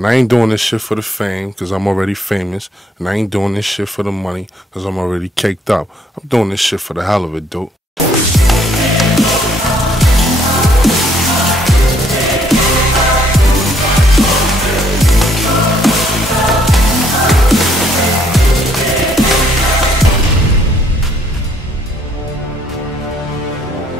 And I ain't doing this shit for the fame because I'm already famous. And I ain't doing this shit for the money because I'm already caked up. I'm doing this shit for the hell of it, dude.